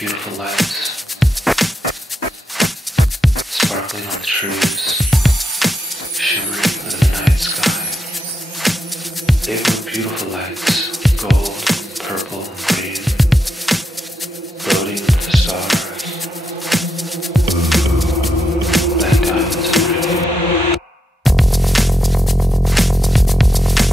beautiful lights sparkling on the trees, shimmering under the night sky. They were beautiful lights, gold.